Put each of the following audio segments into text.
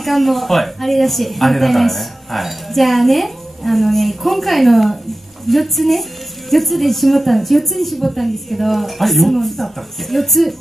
時間もはい。あれだし、あれだからね。はい。じゃあねあのね今回の4つね4つで絞った4つに絞ったんですけどあれ質問4つだったっけ？4つ。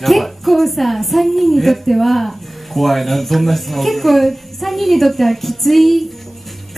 結構さ3人にとっては怖いなそんな質問。結構3人にとってはきつい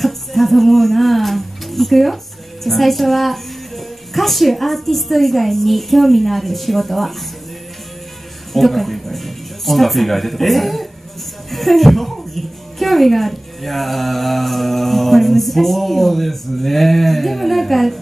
かったと思うな。いくよ。じゃあ最初は歌手アーティスト以外に興味のある仕事は？音楽以外で。音楽以外でってこと？ね 興味がある。いやこれ難しいよ。そうですね。でもなんかいっ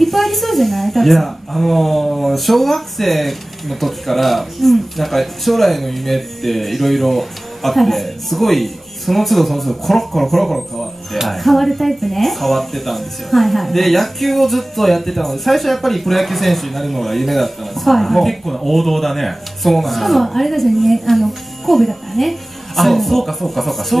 ぱいありそうじゃない？いやあのー小学生の時からうん。なんか将来の夢っていろいろあって、はい。はすごいその都度その都度コロッコロコロコロ変わって、はい。変わるタイプね。変わってたんですよ、はいはい。で野球をずっとやってたので最初はやっぱりプロ野球選手になるのが夢だったんですけども、はい。結構な王道だね。そうなんですよ。しかもあれだしねあの神戸だからね。あそう。そうかそうかそうか。小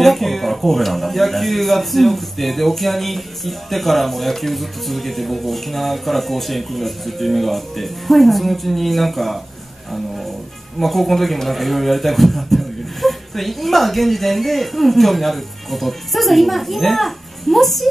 学校から神戸なんだ野球が強くて、で沖縄に行ってからも野球ずっと続けて僕沖縄から甲子園行くんだってずっと夢があって、はいはい。そのうちになんかあの、まあ、高校の時もなんかいろいろやりたいことがあったんだけど 今現時点で興味のあること、そうそう今ね今もし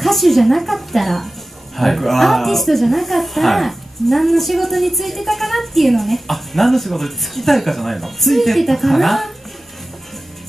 歌手じゃなかったらはい。僕アーティストじゃなかったら、はい何の仕事についてたかなっていうのをね。あ何の仕事に就きたいかじゃないの？ついてたかな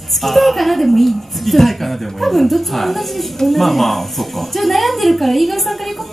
つきたいかなでもいい。つきたいかなでもいい。多分どっちも同じでしょ、同じ。でまあまあそうか。ちょ悩んでるから飯川さんから行こ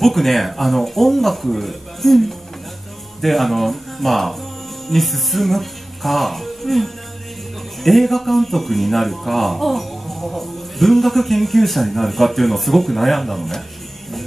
僕ねあの音楽ううん。であのまあに進むかうん。映画監督になるかお文学研究者になるかっていうのをすごく悩んだのね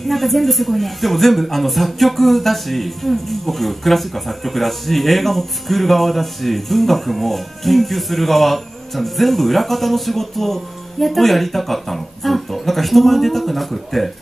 なんか全部すごいね。でも全部あの作曲だしうんうん。僕クラシックは作曲だし映画も作る側だし文学も研究する側じゃん全部裏方の仕事やった。をやりたかったのずっと。なんか人前に出たくなくって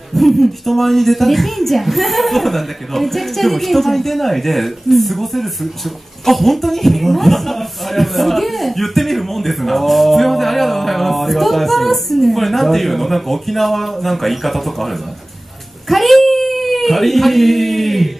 人前に出たく出てんじゃん。そうなんだけどめちゃくちゃでも出てんじゃん。人前に出ないで過ごせるす、しあ本当に？マジ？すげえ。言ってみるもんですがすいませんありがとうございます。太っ腹っすね。これなんていうの？なんか沖縄なんか言い方とかあるの？カリー。カリー。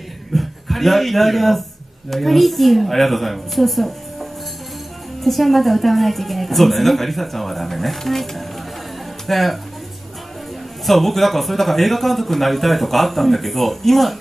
カリいただきーます。いただきカますリーっていう。のありがとうございます。そうそう。私はまだ歌わないといけないから。そうだね。なんはかリサちゃんはダメね。い。でそう僕だからそれだから映画監督になりたいとかあったんだけど、今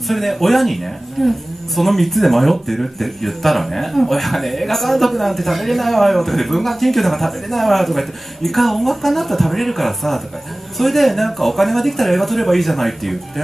それね親にねうんその3つで迷ってるって言ったらね、うん親がね映画監督なんて食べれないわよとかで文学研究なんか食べれないわよとか言っていか音楽家になったら食べれるからさとかそれでなんかお金ができたら映画撮ればいいじゃないって言って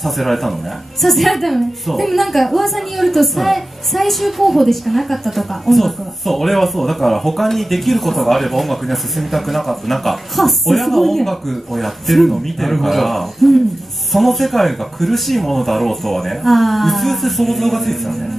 させられたのね。させられたのね。そう。でもなんか噂によるとさい最終候補でしかなかったとか音そう。楽は。そう俺はそう。だから他にできることがあれば音楽には進みたくなかった。なんか親が音楽をやってるのを見てるから、なうん。その世界が苦しいものだろうとはねうすうす想像がついてたね。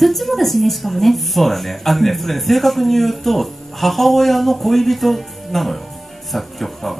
どっちもだしねしかもね。そうだね。あのねそれね正確に言うと母親の恋人なのよ。作曲家が。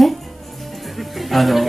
え？あの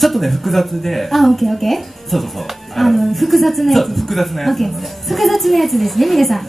ちょっとね複雑で。あオッケーオッケー。そうそうそう。あの複雑なやつ。複雑なやつ複雑なやつですね皆さん。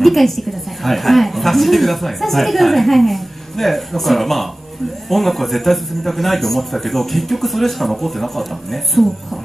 理解してください。はいはい。察してください。ね 察してください。はいはい。はいでだからまあ音楽は絶対進みたくないと思ってたけど結局それしか残ってなかったんでね。そうか。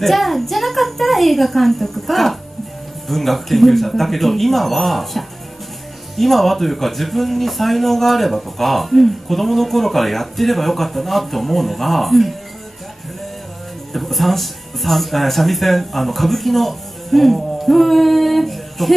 でじゃあじゃなかったら映画監督か文学研究者だけど今は者今はというか自分に才能があればとか、うん。子供の頃からやってればよかったなって思うのが、うん。三三えー三味線あの歌舞伎の、うん。へとか、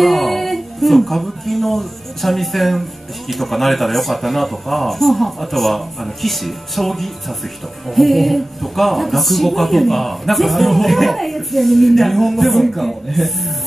そううん歌舞伎の三味線弾きとか慣れたらよかったなとか、はあとはあの棋士将棋指す人とか落語家とか、なんか絶対わからないやつだよね日本の文化をね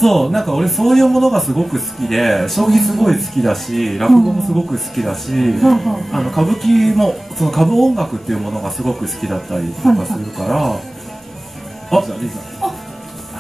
そうなんか俺そういうものがすごく好きで将棋すごい好きだし落語もすごく好きだし、はあはあの歌舞伎もその歌舞音楽っていうものがすごく好きだったりとかするから、あリザあ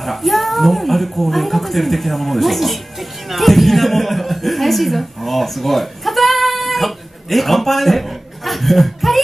らいやー。ノンアルコールカクテル的なものでしょうか的なもの。怪しいぞ。ああすごい。乾杯。え乾杯なのカリ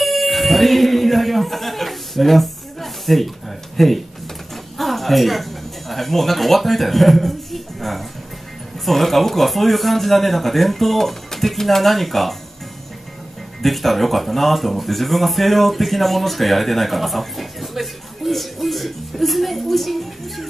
カリーいただきます。いただきます。ヘイ。ヘイ。あヘイ。はいもうなんか終わったみたいだね。うんそうだから僕はそういう感じだね。なんか伝統的な何かできたらよかったなと思って自分が西洋的なものしかやれてないからさ。美味しい美味しい。薄め美味しい美味しい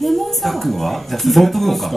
レモンサたっワー。くんは？じゃあ進めとこうか。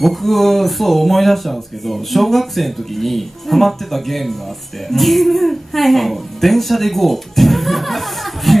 僕そう思い出したんですけど小学生の時にハマってたゲームがあって、はいはい。電車で GO っていう。ゲ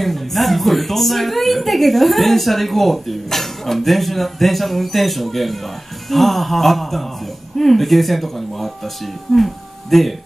ームにすごい。どんなや渋いんだけど。電車で GO っていう。あの電車な電車の運転手のゲームがあはあったんですよ、うん。でゲーセンとかにもあったし。うん。で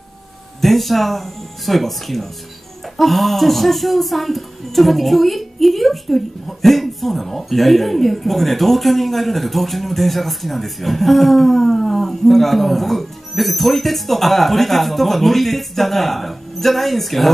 電車そういえば好きなんですよ。あじゃあ車掌さんとか。ちょっと待って今日いいるよ？一人。え？そうなの？いやいやいるんだよ今日。僕ね同居人がいるんだけど同居人も電車が好きなんですよ。ああなんかあの僕別に撮り鉄とかあ撮り鉄とか乗り鉄じゃないじゃないんですけど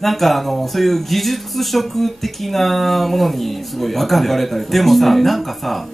なんかあのそういう技術職的なものにすごい憧れたりとかる。でもさ、うん。なんかさ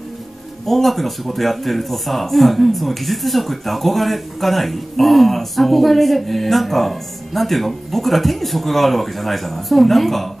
音楽の仕事やってるとさ、うん。うんその技術職って憧れがない、うん。あーそう憧れる。なんかなんていうの？僕ら手に職があるわけじゃないじゃない？そうね。なんか、うん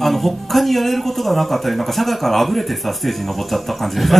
あの他にやれることがなかったりなんか社会からあぶれてさステージに登っちゃった感じでしょ？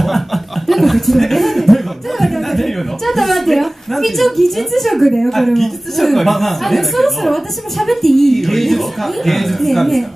どういうことちょっと待ってちょっと待って待って何言うの？ちょっと待ってよ一応技術職だよこれもあ技術職？はうん。まあまあそろそろ私も喋っていい？いいよ芸術家。芸術家。芸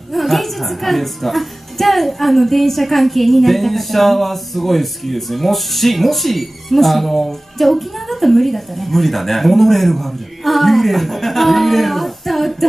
術家。芸術家。あじゃああの電車関係になった電車はすごい好きですね。もしもしもし。あのじゃあ沖縄だったら無理だったね。無理だね。モノレールがあるじゃん。あああったあった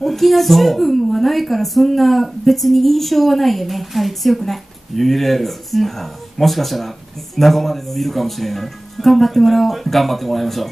沖縄中分はないからそんな別に印象はないよね。あれ強くない、ユーレールうん、はもしかしたら名護まで伸びるかもしれない。頑張ってもらおう。頑張ってもらいましょう。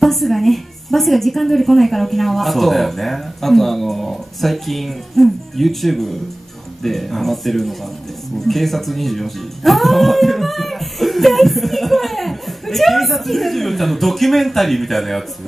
バスがねバスが時間通り来ないから沖縄は。あとそうだよね。あとあの最近うん。YouTube でハマってるのがあって僕警察24時。大好きこれ。超好きだよ24あのドキュメンタリーみたいなやつ？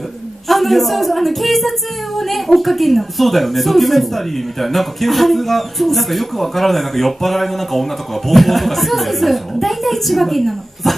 あのそうそうあの警察をね追っかけるの。そうだよね。そうそう。ドキュメンタリーみたいな。なんか警察がなんかよくわからない。なんか酔っ払いのなんか女とかが暴行とかしてそうそうくれるでしょそう。大体千葉県なの。大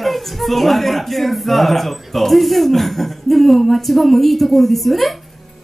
体千葉そ県の。偏見さちょっと全然もうでも、まあ、千葉もいいところですよね。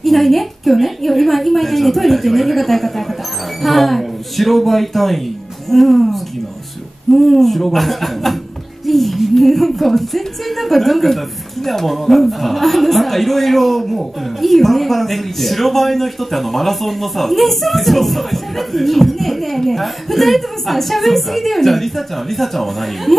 いないね今日ね。今今いないね。トイレ行ってるね。よかったよかったよかった。はもう白バイ隊員いうん。好きなんですよ。う。ん白バイ好きなんですよいいなんか全然なんかどんどんなんかさ好きなものがさなんかいろいろもういいよねバラ白バイの人ってあのマラソンのさねそうそうそう。喋っていいねえねえねえ二人ともさ喋りすぎだよじゃあねリサちゃんリサちゃんは何？もう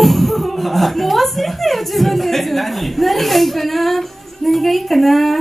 忘れたよ自分のやつえ何？何がいいかな？何がいいかな？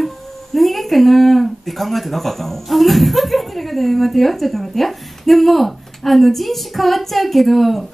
何がいいかな？え考えてなかったの？あ、待ってなかった。ね。待ってよ。ちょっと待ってよ。でも、あの、人種変わっちゃうけど、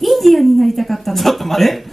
インはいディアンになりたかったの。ちょっと待って。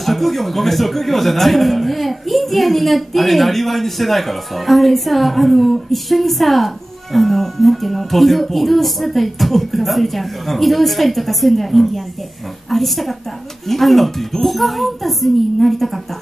職業ごめん職業じゃないから。ね。インディアンになって、あれなりわいにしてないからさ。あれさ、あの、一緒にさ、あの、なんていうの、移動移動したりとかするじゃん。うん。移動したりとかするんだよ、インディアンって。あれしたかった。インディアンって移動しないポカホンタスになりたかった。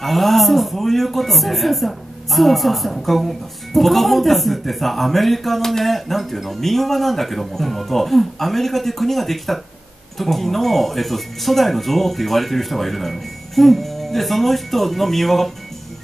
あそう。あそういうことね。そうそうそう。そうそうそう。ポカホンタス。ポカホンタス。ってさアメリカのねなんていうの？民話なんだけどもともと。うん。アメリカって国ができた時の、えっと、初代の女王って言われてる人がいるのよ。うん。でその人の民話が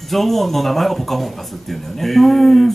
女王の名前がポカホンタスっていうんだよね。へえそうなん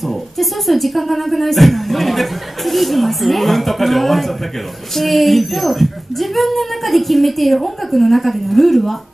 そう。じゃあそろそろ時間がなくなりそうなんで、次いきますね。うんとかで終わっちゃったけど。えーと自分の中で決めている音楽の中でのルールは？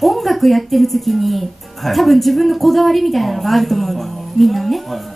音楽やってる時にはい。多分自分のこだわりみたいなのがあると思うの、はい。みんなのね。は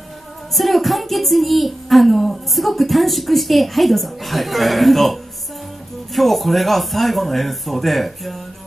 それを簡潔にあのすごく短縮してはいどうぞ。はいえー、っと今日これが最後の演奏で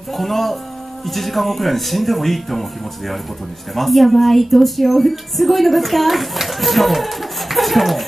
この1時間後くらいに死んでもいいって思う気持ちでやることにしてます。やばいどうしよう。すごいのが来た。いしかもしかも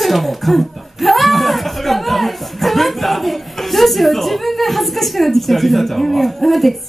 しかもかぶった。ちょっと待って待ってどうしよう自分が恥ずかしくなってきた。じゃあリサちゃんはやめよう待って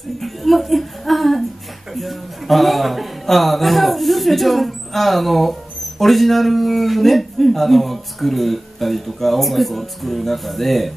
もうえああーあーなるほどうしようど一応あのオリジナルね、あの作るたりとか音楽を作る中で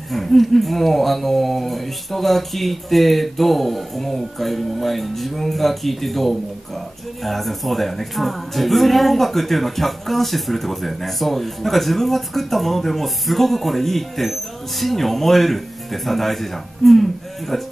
もうあの人が聞いてどう思うかよりも前に自分が聞いてどう思うか。ああでもそうだよね。自分の音楽っていうのを客観視するってことだよね。そうです。なんか自分が作ったものでもすごくこれいいって真に思えるってさ大事じゃん。うん。なんか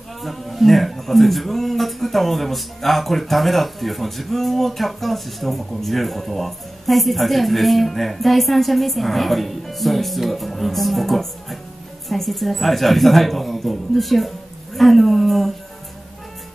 ね、なんか自分が作ったものでもしああこれダメだっていうその自分を客観視して音楽を見れることは大切だよ大切ですよね。ね第三者目線ね、うん。やっぱりそういうの必要だと思います、僕は大切だと。はいじゃあリサちゃん。は、どうしよう。あのー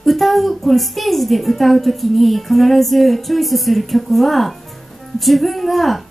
歌うこのステージで歌う時に必ずチョイスする曲は自分が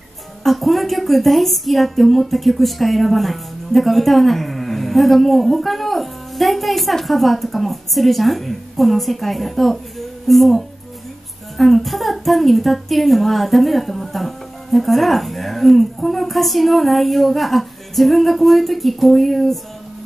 あこの曲大好きだって思った曲しか選ばない。だから歌わない、うん。なんかもう他の大体さカバーとかもするじゃん、ん。この世界だと。もうあのただ単に歌ってるのはダメだと思ったの。だからね。うん、この歌詞の内容があ自分がこういう時こういう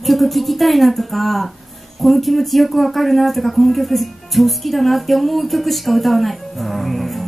曲聴きたいなとかこの気持ちよくわかるなとかこの曲超好きだなって思う曲しか歌わない、うんうん、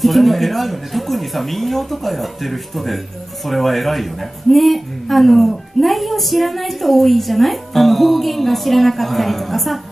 それも。偉いよね。特にさ民謡とかやってる人でそれは偉いよね。ね、うん。あの内容知らない人多いじゃない？あの方言が知らなかったりとかさ。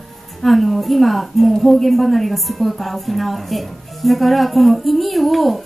あの今もう方言離れがすごいから沖縄って。だからこの意味を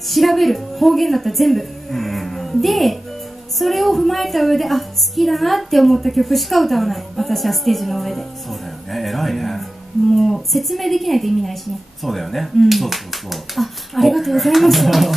調べる。方言だったら全部。うん。でそれを踏まえた上であ好きだなって思った曲しか歌わない。私はステージの上で。そうだよね。偉いねもう説明できないと意味ないしね。そうだよね。うん。そうそうそう。あありがとうございます。あどうもあどうも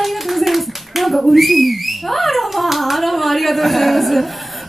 ありがとうございます。なんか嬉しいね。あらまああらまあありがとうございます。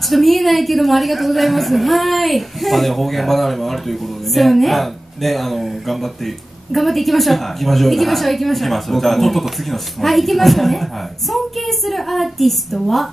ちょっと見えないけどもありがとうございます。はい。まあね方言離れもあるということでね。そうね。まあねあの頑張って。い頑張っていきましょう。はい。きましょう行きましょう行きましょう。行きましょう。じゃあとっとと次の質問。はい行きましょうね。はい。尊敬するアーティストは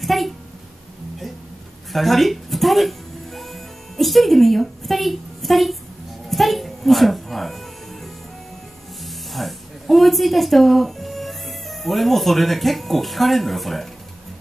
2人。二人？二人。2人え1人でもいいよ。2人2人2人にしよう、はいはい。はい。思いついた人。俺もうそれね結構聞かれるのよそれ。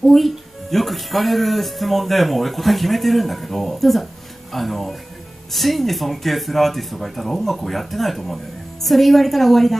多い。よく聞かれる質問でもう俺答え決めてるんだけどどうぞ。あの真に尊敬するアーティストがいたら音楽をやってないと思うんだよねそれ言われたら終わりだ。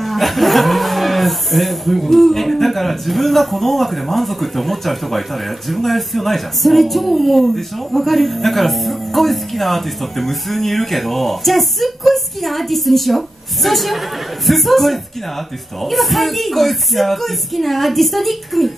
えどういうこと？ですかえだから自分がこの音楽で満足って思っちゃう人がいたら自分がやる必要ないじゃん。それ超思う。でしょ？わかる。だからすっごい好きなアーティストって無数にいるけどじゃあすっごい好きなアーティストにしよう。そうしよう。すっごいう好きなアーティスト？今変えていいすっごい好きなアーティスト。に組ト。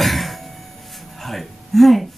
はい。はい。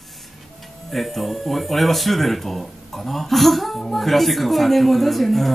えっとお俺はシューベルトかな。あクラシックの作曲。ねもうどうしようねうん。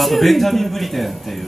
あとベンジャミン・ブリテンっていう、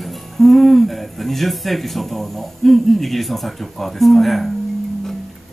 えっと20世紀初頭のうんイギリスの作曲家ですかね、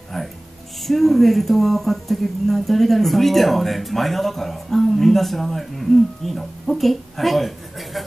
はい。シューベルトは分かったけどな誰々さんブリテンはねマイナーだからうんみんな知らない。うん、いいの？オッケー。はい。はい。はい。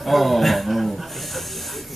ああ、なるほど。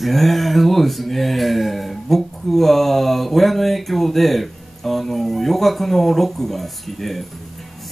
ええそうですね。僕は親の影響で、あの洋楽のロックが好きで、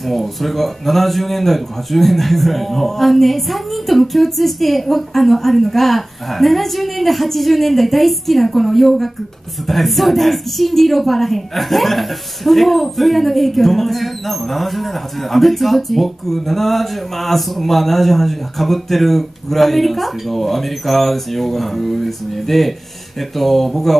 もうそれが70年代とか80年代ぐらいの。あのね3人とも共通してわあのあるのが、はい。70年代80年代大好きなこの洋楽。そう大好きそう大好き。シンディ・ローパーらへん。ね？もう親の影響どの辺なの？70年代80年代アメリカ？どっち？僕70まあそまあ70、80かぶってるぐらいなんですけどアメリカですね洋楽ですね、でえっと僕は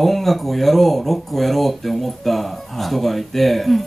音楽をやろうロックをやろうって思った人がいて、うん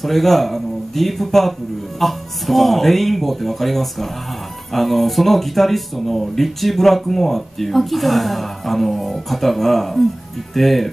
それがあのディープパープルあとそう。かレインボーってわかりますか？ああ。のそのギタリストのリッチー・ブラックモアっていうあの方がうん。いて、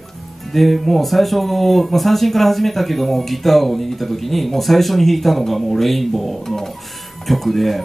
でもう最初、まあ、三振から始めたけどもギターを握った時にもう最初に弾いたのがもうレインボーの曲で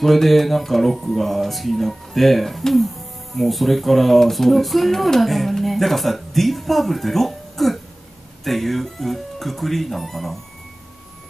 それでなんかロックが好きになってるうん。もうそれからそうロッですクンローラーだえもんね。だからさディープパープルってロックっていうくくりなのかな？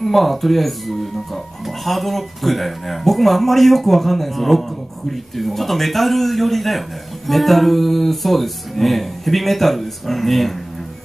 まあとりあえずなんか、まあハードロックだよね。僕もあんまりよくわかんないんですよロックのくくりっていうのが。ちょっとメタル寄りだよね。メタルそうですね、うん。ヘビメタルですからね。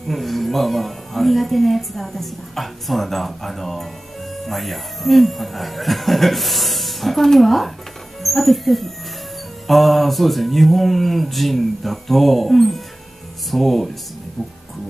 うんうん、まあまあはい。苦手なやつだ私があそうなんだ。あのまあいいや。うん。はい。他には？あと一人。ああそうですね。日本人だと、うん。そうですね。僕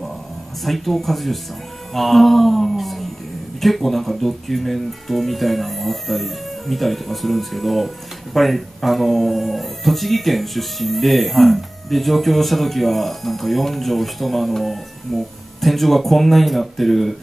は斉藤和義さんあ好きで結構なんかドキュメントみたいなのもあったり見たりとかするんですけどやっぱりあのー栃木県出身で、はで上京した時はなんか4畳一間のもう天井がこんなになってる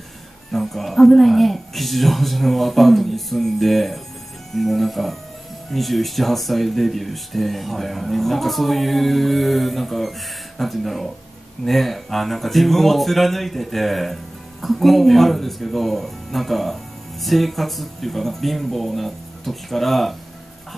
なんか危ないね。吉祥寺のアパートに住んで、もうなんか278歳デビューしてみたいなね、はい。なんかそういうなんかなんて言うんだろうね。あなんか自分を貫いててかっこいいねもあるんですけどなんか生活っていうかなんか貧乏な時からは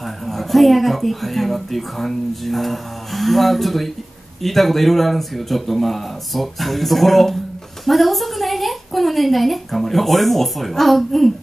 いなんか這い上がっていくっていく感じのあまあちょっとい言いたいこといろいろあるんですけどちょっまあそそういうところ。まだ遅くないね？この年代ね。頑張ります。ーいや俺も遅いわ。あうん。うん。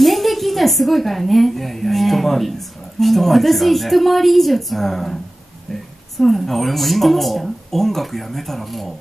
年齢聞いたらすごいからね。いやいやね。一回りですから。うん。一回り違うね。私一回り以上違うから。うん。ねそうなの。あ俺も今もう音楽やめたらも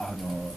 うあの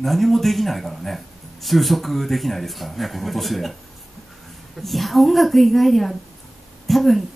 何もできないからね。就職できないですからねこの年で。いや音楽以外では多分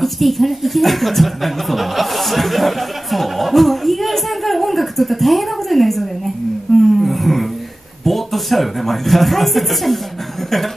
生きていかないいけないと思う。何 そう？もうイーガールさんから音楽取ったら大変なことになりそうだよね。ううん、うん。ぼーっとしちゃうよね毎日。解説者みたいな。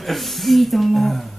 いいと思う。うん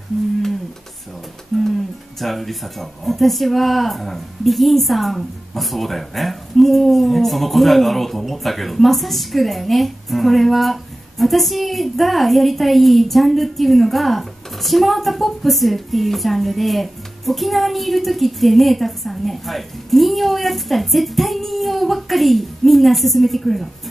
うんじゃあリサちゃんは私はうん。ビギンさん。まあそうだよね。もうその答えだろうと思ったけど。まさしくだよね、うん。これは私がやりたいジャンルっていうのが島唄ポップスっていうジャンルで沖縄にいる時ってねたくさんね。はい。民謡やってたら絶対民謡ばっかりみんな勧めてくるの、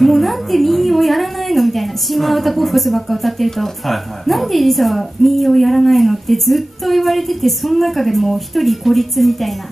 もうなんで民謡やらないのみたいな島唄ポップスばっか歌ってると、なんでリサは民謡やらないのってずっと言われててその中でも一人孤立みたいな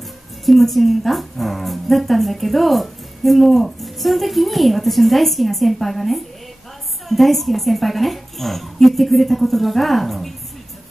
気持ちだうん。だったんだけどでもその時に私の大好きな先輩がね大好きな先輩がね言ってくれた言葉が、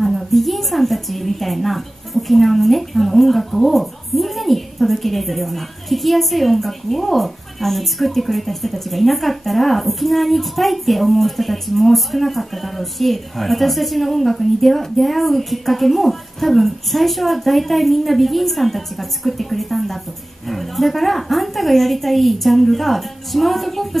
あのビギンさんたちみたいな沖縄のねあの音楽をみんなに届けれるような聴きやすい音楽をあの作ってくれた人たちがいなかったら沖縄に行きたいって思う人たちも少なかっただろうし、はいはい。私たちの音楽に出会うきっかけも多分最初は大体みんなビギンさんたちが作ってくれたんだと。うん。だからあんたがやりたいジャンルが島唄ポップ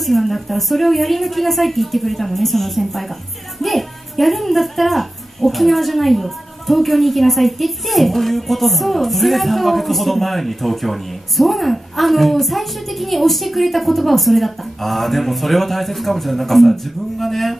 スなんだったらそれをやり抜きなさいって言ってくれたのねその先輩が。でやるんだったら沖縄じゃないよ東京に行きなさいって言ってそう。いうことなんだ。そうそれで背中3をヶ月ほど前に東京に。そうなのあの最終的に押してくれた言葉はそれだった。ああでもそれは大切かもしれない。なんかさ、うん。自分がね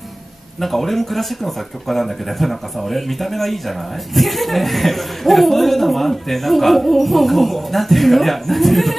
なんか俺もクラシックの作曲家なんだけどやっぱなんかさ俺見た目がいいじゃない、ね、そういうのもあってなんかなんていうかいやなんていうか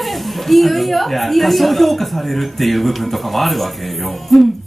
いいよ。いいよいやいいよ。いいよ。過小評価されるっていう部分とかもあるわけよ。うん。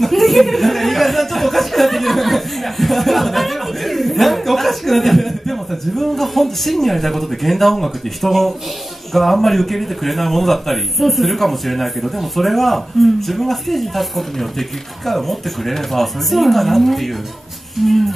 なんかいいかちょっとおかしくなってきてる なんかおかしくなってる。でもさ自分が本当真にやりたいことって現代音楽って人があんまり受け入れてくれないものだったりするかもしれないけどでもそれは、うん。自分がステージに立つことによって機会を持ってくれればそれでいいかなっていう。うん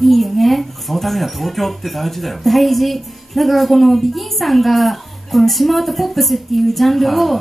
うん。いいよね。そのためには東京って大事だよね。大事。だからこのビギンさんがこの島唄ポップスっていうジャンルを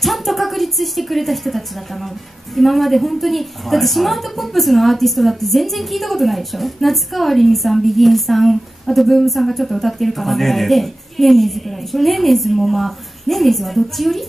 ちゃんと確立してくれた人たちだったの今まで本当にはいだって島唄ポップスのアーティストだって全然聞いたことないでしょ？夏川りみさんビギンさんあとブームさんがちょっと歌ってるかなぐらいでとかねねんねんずぐらいでしょ？ねんねんずもまあねんねんずはどっちより？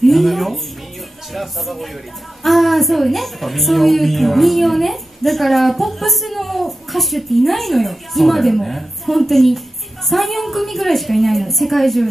民謡よああそうね。そういう民謡ね。だからポップスの歌手っていないのよ。今でも。本当に。34組ぐらいしかいないの。世界中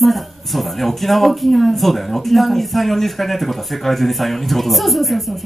まだ。そうだね。沖縄沖縄。そうだよね。沖縄に34人しかいないってことは世界中に34人ってことだね。そうそうそうそう、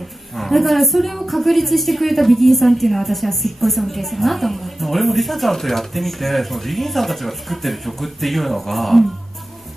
う。ん。だからそれを確立してくれたビギンさんっていうのは私はすっごい尊敬するなと思う、俺もリサちゃんとやってみてそのビギンさんたちが作ってる曲っていうのが、うん。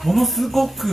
ものすごく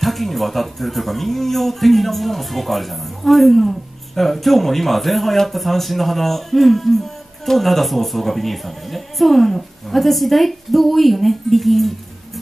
多岐にわたってるというか民謡的なものもすごくあるじゃない、あるの。だから今日も今前半やった三振の花うんうん。と灘早々がビギンさんだよね。そうなの、うん。私大多いよね？ビギン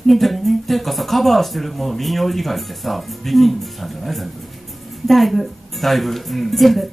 メドでレーねっていうかさカバーしてるもの民謡以外ってさビギンさんじゃない？全部。だいぶ。だいぶ、うん。ね。全部。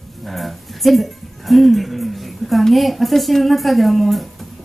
全部うん。うん。だからね私の中ではも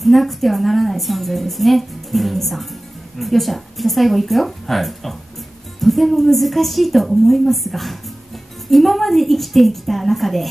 うなくてはならない存在ですね。ビギンさん、うん。よっしゃ。じゃあ最後いくよ。はい。とても難しいと思いますが今まで生きてきた中で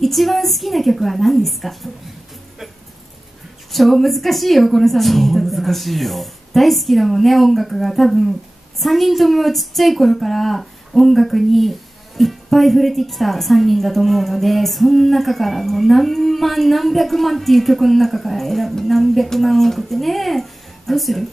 一番好きな曲は何ですか？超難しいよこの3人にとって超は難しいよ大好きだもんね音楽が。多分3人ともちっちゃい頃から音楽にいっぱい触れてきた3人だと思うのでその中からもう何万何百万っていう曲の中から選ぶ何百万億ってね。どうする？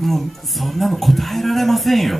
もうそんなの答えられませんよ。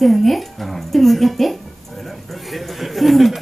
だよね。うん。でもやって。うん。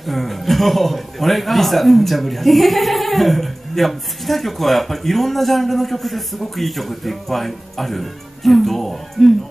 俺がリサ無茶ぶり始め いや好きな曲はやっぱりいろんなジャンルの曲ですごくいい曲っていっぱいあるけど、うん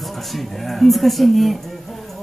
難しいね、難しいね。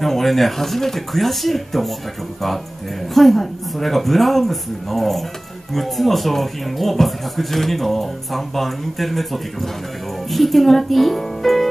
でも俺ね初めて悔しいって思った曲があって、はいはい。はいそれがブラームスの6つの商品オーパス112の3番インテルメッツォっていう曲なんだけど弾いてもらっていい「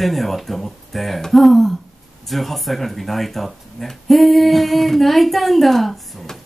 てねえわって思ってあ18歳くらいの時に泣いたね。あへえ泣いたんだ。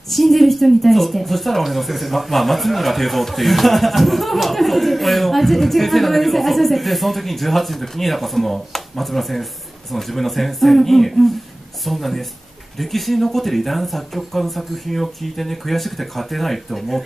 死んでる人に対そして。うそしたら俺の先生、ま まあ、松村定蔵っていう、まあ、俺の先生なんだけどでその時に18の時になんかその松村先生その自分の先生うんうんに、うん。そんなね歴史に残ってる偉大な作曲家の作品を聞いてね悔しくて勝てないって思っ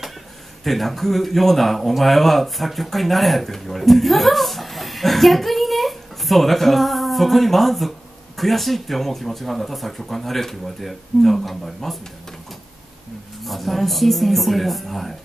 て泣くようなお前は作曲家になれって言われて 逆にねそうだかあらー。そこに満足悔しいって思う気持ちがあるんだったら作曲家になれって言われて、うん。じゃあ頑張りますみたいななんか、うん、感じだった素晴らしい先生だ。曲ですはい。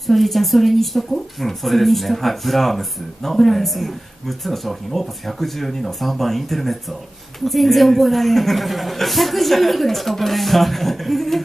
それじゃあそれにしとこう？うん、それですね。はい。ブラームスのブラームスえー6つの小品オーパス112の3番インテルメッツォ全然覚えられない。112ぐらいしか覚えられない。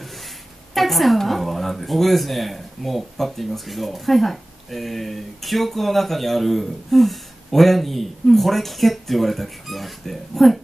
たくさんは？は何でしょう？僕ですねもうパッて言いますけど、はいはい。えー記憶の中にあるうん親にうん。これ聴けって言われた曲があって、はい。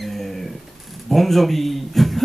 えー、ボンジョビ。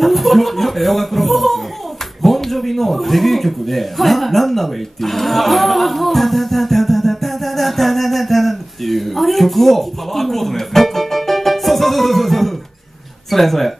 洋楽ロックなんですよ。ボンジョビのデビュー曲で「はいはい。ランナウェイ」っていう。あタタタタタタタタタタタタタっていう曲をパワーコードのやつそうそうそうそうそうそうそれそれ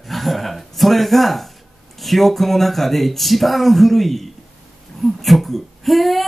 それが記憶の中で一番古い曲へえ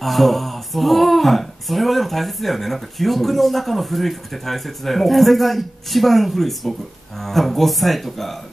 ああそう。うん。はそれはでも大切だよね。なんか記憶の中の古い曲って大切だいもうよねこれが一番古いです僕。多分5歳とか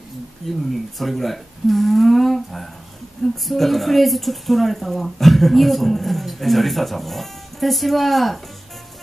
うんそれぐらい。うん。はいなんかそういうフレーズちょっと取られたわ。言おうと思ったのにえじゃあうんリサちゃんは？私は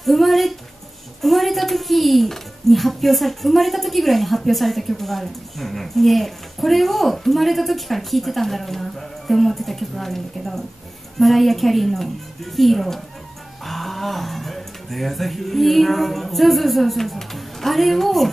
生まれ生まれた時に発表され生まれた時ぐらいに発表された曲がある。うんうん。でこれを生まれた時から聴いてたんだろうなって思ってた曲があるんだけどマライア・キャリーの「ヒーロー」ああそうそうそうそうそう。あれを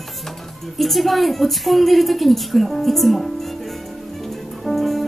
一番落ち込んでる時に聴くの。いつも。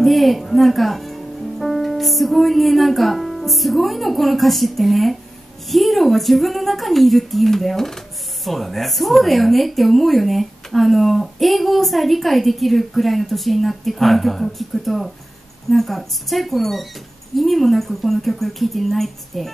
でなんかすごいねなんかすごいのこの歌詞ってね。ヒーローは自分の中にいるって言うんだよ。そうだね。そうだよね。って思うよね。あの英語をさ理解できるくらいの年になってこの曲を聴くと、なんかちっちゃい頃意味もなくこの曲を聴いて泣いてて。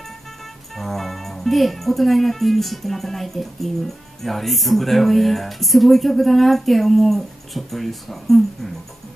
で大人になって意味知ってまた泣いてっていう。いやいいす曲だよね。ごいすごい曲だなって思う。ちょっといいですか？うん。うん。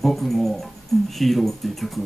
僕もうん「ヒーロー」っていう曲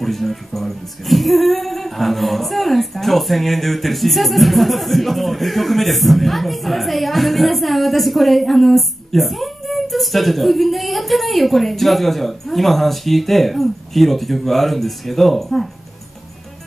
オリジナル曲があるんですけど。あのそうなんですか？今日1000円で売ってる CD そうそうそうそうそう。の2曲目ですよね。待ってくださいよ。あの皆さん私これあの宣伝としてや。ってないよこれ違う違う違う今の話聞いてうん「ヒーロー」って曲があるんですけど、はい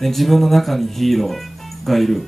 ね、自分の中にヒーローがいる。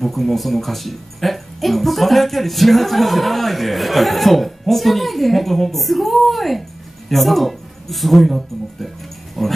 僕もその歌詞。えうんえパカタマリア・キャリー。違う違う違う知らないで。そう。本当に。本当本当。いすごい。やなんかすごいなと思って。あれ。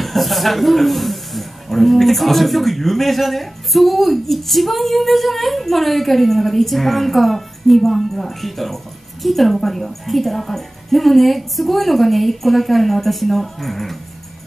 あれもうえてかあの曲有名じゃね？そう一番有名じゃない？マライア・キャリーの中で1番か2番ぐらい、聞いたらわかる。聞いたらわかるよ。聞いたらわかる。でもねすごいのがね1個だけあるの私の。うんうん。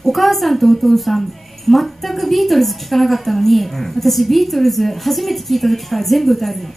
お母さんとお父さん全くビートルズ聴かなかったのに、うん。私ビートルズ初めて聴いた時から全部歌えるの。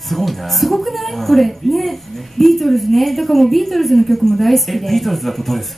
すごいね。すごくない、うん。これ。ね。ビートルズね。だからもうビートルズの曲も大好きえでビートルズだとどれ好き？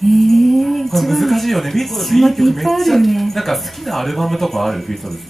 えー、一これ難番しいよね。ビートルズいい曲めっちゃるよね。なんか好きなアルバムとかある？ビートルズ。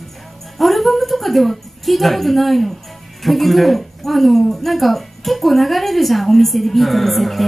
アルバムとかでは聞いたことないの。だけどあのなんか結構流れるじゃんお店でビートルズって、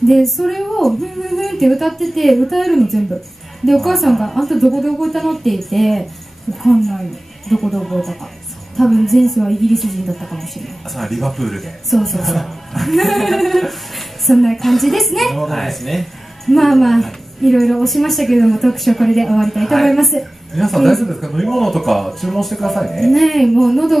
うん。でそれをふんふんふんって歌ってて歌えるの全部でお母さんが「あんたどこで覚えたの?」って言ってわかんない。のどこで覚えたか。多分前世はイギリス人だったかもしれない。あそうリバプールで。そうそうそう。そんな感じですね。ですね、まあまあい。ろいろ押しましたけれどもトークショーこれで終わりたいと思います、皆さん大丈夫ですか？飲み物とか注文してくださいね。ねえもう喉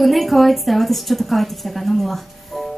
がね乾いてた。ら私ちょっと乾いてきたから飲むわ。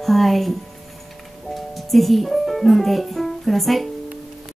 はい。ぜひ飲んでください